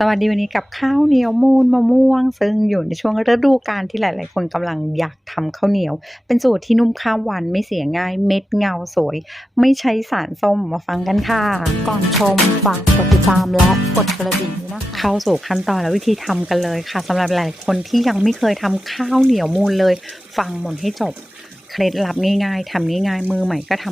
สวัสดีวันนี้กับข้าวเหนียวมูนมะม่วง ซึ่งอยู่ในช่วงฤดูกาลที่หลาย ๆ คนกำลังอยากทำข้าวเหนียว เป็นสูตรที่นุ่มข้ามวันไม่เสียง่ายเม็ดเงาสวย ไม่ใช้สารส้มมาฟังกันค่ะ ก่อนชมฝากกดติดตามและกดกระดิ่งด้วยนะคะเข้าสู่ขั้นตอนและวิธีทำกันเลยค่ะสำหรับหลายคนที่ยังไม่เคยทำข้าวเหนียวมูนเลย ฟังหมดให้จบเค ล็ดลับง่ายๆทำง่ายๆ มือใหม่ก็ท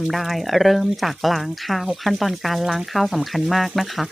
ำได้ เริ่มจากล้างข้าว ขั้นตอนการล้างข้าวสำคัญมากนะคะ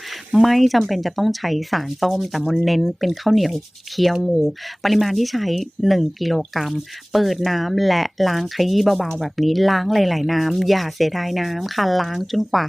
ไม่จำเป็นจะต้องใช้สารส้ม แต่มนเน้นเป็นข้าวเหนียวเคี่ยวงู ปริมาณที่ใช้ 1 กิโลกรัม เปิดน้ำและล้างขยี้เบาๆ แบบนี้ ล้างหลาย ๆ น้ำอย่าเสียดายน้ำค่ะ ล้างจนกว่า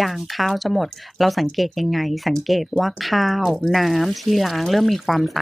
ยางข้าวจะหมด เราสังเกตยังไง สังเกตว่าข้าวน้ำที่ล้างเริ่มมีความใส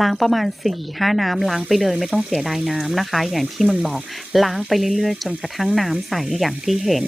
ล้างประมาณ4-5น้ำล้างไปเลยไม่ต้องเสียดายน้ำนะคะ อย่างที่มันบอกล้างไปเรื่อยๆ จนกระทั่งน้ำใสอย่างที่เห็น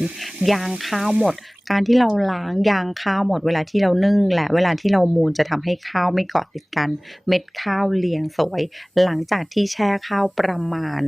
ยางข้าวหมด การที่เราล้างยางข้าวหมด เวลาที่เรานึ่งและเวลาที่เรามูนจะทำให้ข้าวไม่เกาะติดกัน เม็ดข้าวเรียงสวย หลังจากที่แช่ข้าวประมาณ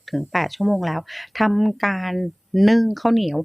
6-8 ชั่วโมงแล้วทำการนึ่งข้าวเหนียว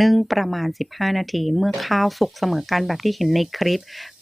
นึ่งประมาณ 15 นาที เมื่อข้าวสุกเสมอกันแบบที่เห็นในคลิป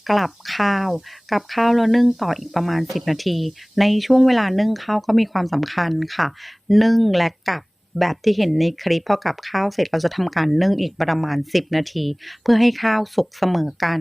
กลับข้าวกลับข้าวแล้วนึ่งต่ออีกประมาณ 10 นาที ในช่วงเวลานึ่งข้าวก็มีความสำคัญค่ะ นึ่งและกลับแบบที่เห็นในคลิปพอกลับข้าวเสร็จเราจะทำการนึ่งอีกประมาณ 10 นาที เพื่อให้ข้าวสุกเสมอกัน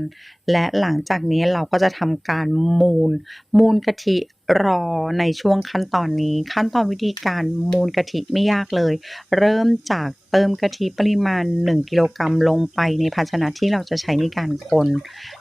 และหลังจากนี้เราก็จะทำการมูน มูนกะทิ รอในช่วงขั้นตอนนี้ ขั้นตอนวิธีการมูนกะทิไม่ยากเลย เริ่มจากเติมกะทิปริมาณ 1 กิโลกรัมลงไปในภาชนะที่เราจะใช้ในการคน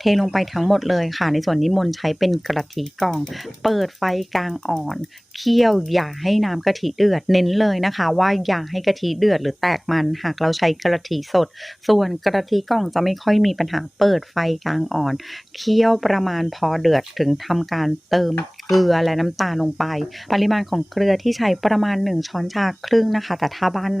เทลงไปทั้งหมดเลยค่ะ ในส่วนนี้มนใช้เป็นกะทิกล่อง เปิดไฟกลางอ่อน เคี่ยวอย่าให้น้ำกะทิเดือด เน้นเลยนะคะ ว่าอย่าให้กะทิเดือดหรือแตกมันหากเราใช้กะทิสด ส่วนกะทิกล่องจะไม่ค่อยมีปัญหาเปิดไฟกลางอ่อน เคี่ยวประมาณพอเดือดถึงทำการเติมเกลือและน้ำตาลลงไป ปริมาณของเกลือที่ใช้ประมาณ 1 ช้อนชาครึ่งนะคะ แต่ถ้าบ้านไ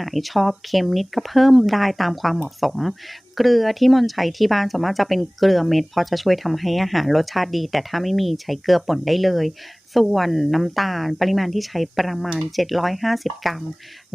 หนชอบเค็มนิดก็เพิ่มได้ตามความเหมาะสม เกลือที่มนใช้ที่บ้านส่วนมากจะเป็นเกลือเม็ดเพราะจะช่วยทำให้อาหารรสชาติดี แต่ถ้าไม่มีใช้เกลือป่นได้เลย ส่วนน้ำตาลปริมาณที่ใช้ประมาณ 750 กรัม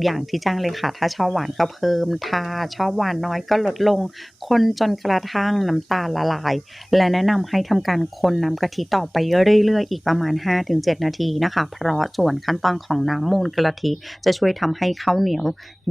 อย่างที่จ้างเลยค่ะ ถ้าชอบหวานก็เพิ่ม ถ้าชอบหวานน้อยก็ลดลง คนจนกระทั่งน้ำตาลละลาย และแนะนำให้ทำการคนน้ำกะทิต่อไปเรื่อยๆ อีกประมาณ 5-7 นาทีนะคะ เพราะส่วนขั้นตอนของน้ำมูลกะทิจะช่วยทำให้ข้าวเหนียว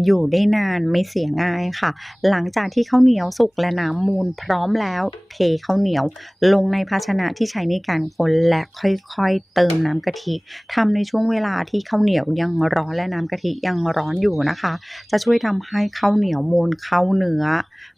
อยู่ได้นานไม่เสียง่ายค่ะ หลังจากที่ข้าวเหนียวสุกและน้ำมูลพร้อมแล้วเทข้าวเหนียว ลงในภาชนะที่ใช้ในการคนและค่อยๆเติมน้ำกะทิทำในช่วงเวลาที่ข้าวเหนียวยังร้อนและน้ำกะทิยังร้อนอยู่นะคะ จะช่วยทำให้ข้าวเหนียวมูลเข้าเนื้อ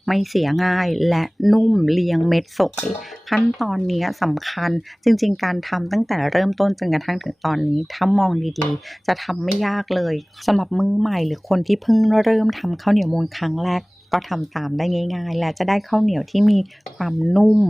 ไม่เสียง่ายและนุ่มเรียงเม็ดสวยขั้นตอนนี้สำคัญจริง ๆ การทำตั้งแต่เริ่มต้นจนกระทั่งถึงตอนนี้ถ้ามองดีๆ จะทำไม่ยากเลยสำหรับมือใหม่หรือคนที่เพิ่งเริ่มทำข้าวเหนียวมูลครั้งแรกก็ทำตามได้ง่าย ๆ และจะได้ข้าวเหนียวที่มีความนุ่ม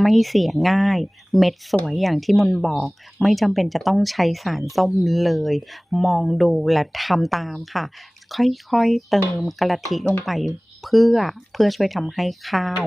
ไม่เสียง่าย เม็ดสวยอย่างที่มนบอก ไม่จำเป็นจะต้องใช้สารส้มเลย มองดูและทำตามค่ะ ค่อยๆเติมกะทิลงไป เพื่อเพื่อช่วยทำให้ข้าว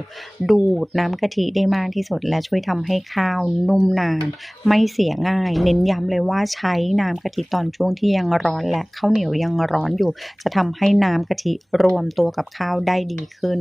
ดูดน้ำกะทิได้มากที่สุด และช่วยทำให้ข้าวนุ่มนาน ไม่เสียง่าย เน้นย้ำเลยว่าใช้น้ำกะทิตอนช่วงที่ยังร้อนและข้าวเหนียวยังร้อนอยู่ จะทำให้น้ำกะทิรวมตัวกับข้าวได้ดีขึ้น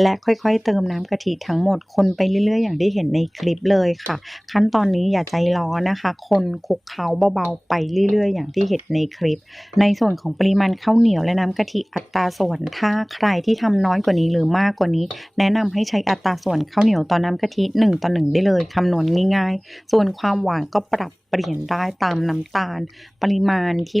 และค่อยๆ เติมน้ำกะทิทั้งหมดคนไปเรื่อยๆ อย่างที่เห็นในคลิปเลยค่ะ ขั้นตอนนี้อย่าใจร้อนนะคะ คนคลุกเคล้าเบาๆไปเรื่อยๆ อย่างที่เห็นในคลิป ในส่วนของปริมาณข้าวเหนียวและน้ำกะทิอัตราส่วนถ้าใครที่ทำน้อยกว่านี้หรือมากกว่านี้ แนะนำให้ใช้อัตราส่วนข้าวเหนียวต่อน้ำกะทิ1ต่อ1ได้เลยคำนวณง่ายๆ ส่วนความหวานก็ปรับ ปลี่ยนได้ตามน้ำตาล ปริมาณที่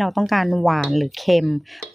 เราต้องการหวานหรือเค็ม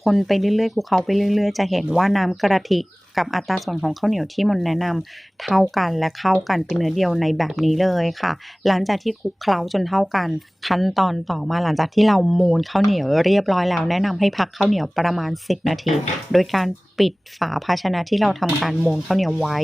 คนไปเรื่อยๆคลุกเคล้าไปเรื่อย ๆ จะเห็นว่าน้ำกะทิกับอัตราส่วนของข้าวเหนียวที่มนแนะนำเท่ากันและเข้ากันเป็นเนื้อเดียวในแบบนี้เลยค่ะ หลังจากที่คลุกเคล้าจนเท่ากัน ขั้นตอนต่อมาหลังจากที่เรามูนข้าวเหนียวเรียบร้อยแล้ว แนะนำให้พักข้าวเหนียวประมาณ 10 นาที โดยการปิดฝาภาชนะที่เราทำการมูนข้าวเหนียวไว้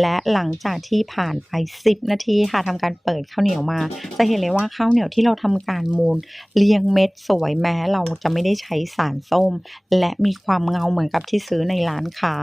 และหลังจากที่ผ่านไป 10 นาทีค่ะทำการเปิดข้าวเหนียวมา จะเห็นเลยว่าข้าวเหนียวที่เราทำการมูนเรียงเม็ดสวยแม้เราจะไม่ได้ใช้สารส้ม และมีความเงาเหมือนกับที่ซื้อในร้านค้า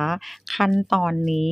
ขั้นตอนนี้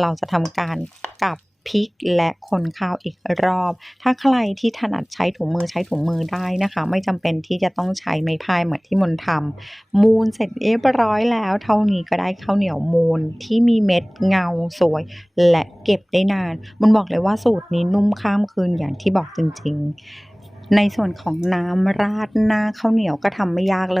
เราจะทำการกลับพลิกและคนข้าวอีกรอบ ถ้าใครที่ถนัดใช้ถุงมือใช้ถุงมือได้นะคะ ไม่จำเป็นที่จะต้องใช้ไม้พายเหมือนที่มนทำมูลเสร็จเรียบร้อยแล้ว เท่านี้ก็ได้ข้าวเหนียวมูลที่มีเม็ดเงาสวย และเก็บได้นาน มันบอกเลยว่าสูตรนี้นุ่มข้ามคืนอย่างที่บอกจริง ๆ ในส่วนของน้ำราดหน้าข้าวเหนียวก็ทำไม่ยากเ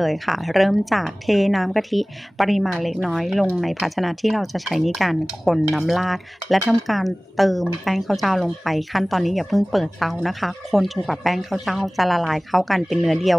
ลยค่ะ เริ่มจากเทน้ำกะทิปริมาณเล็กน้อยลงในภาชนะที่เราจะใช้ในการคนน้ำราด และทำการเติมแป้งข้าวเจ้าลงไป ขั้นตอนนี้อย่าเพิ่งเปิดเตานะคะ คนจนกว่าแป้งข้าวเจ้าจะละลายเข้ากันเป็นเนื้อเดียว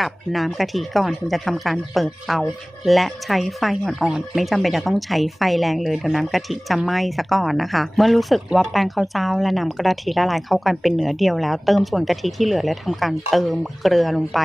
กับน้ำกะทิก่อนถึงจะทำการเปิดเตา และใช้ไฟอ่อนๆไม่จำเป็นจะต้องใช้ไฟแรงเลยเดี๋ยวน้ำกะทิจะไหม้ซะก่อนนะคะ เมื่อรู้สึกว่าแป้งข้าวเจ้าและน้ำกะทิละลายเข้ากันเป็นเนื้อเดียวแล้ว เติมส่วนกะทิที่เหลือและทำการเติมเกลือลงไป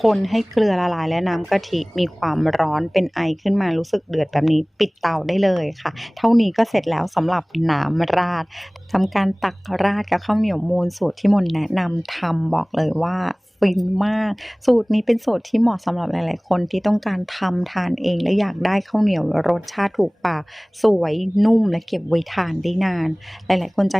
คนให้เกลือละลายและน้ำกะทิมีความร้อนเป็นไอขึ้นมารู้สึกเดือดแบบนี้ปิดเตาได้เลยค่ะ เท่านี้ก็เสร็จแล้วสำหรับน้ำราดทำการตักราดกับข้าวเหนียวมูลสูตรที่มนแนะนำทำบอกเลยว่า ฟินมาก สูตรนี้เป็นสูตรที่เหมาะสำหรับหลาย ๆ คนที่ต้องการทำทานเองและอยากได้ข้าวเหนียวรสชาติถูกปาก สวยนุ่มและเก็บไว้ทานได้นาน หลาย ๆ คนจะ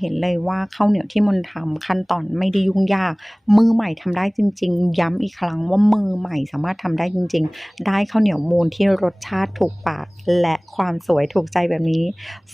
เห็นเลยว่าข้าวเหนียวที่มนทำขั้นตอนไม่ได้ยุ่งยาก มือใหม่ทำได้จริง ๆ ย้ำอีกครั้งว่ามือใหม่สามารถทำได้จริง ๆ ได้ข้าวเหนียวมูลที่รสชาติถูกปาก และความสวยถูกใจแบบนี้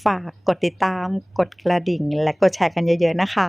ฝากกดติดตามกดกระดิ่ง และกดแชร์กันเยอะ ๆ นะคะ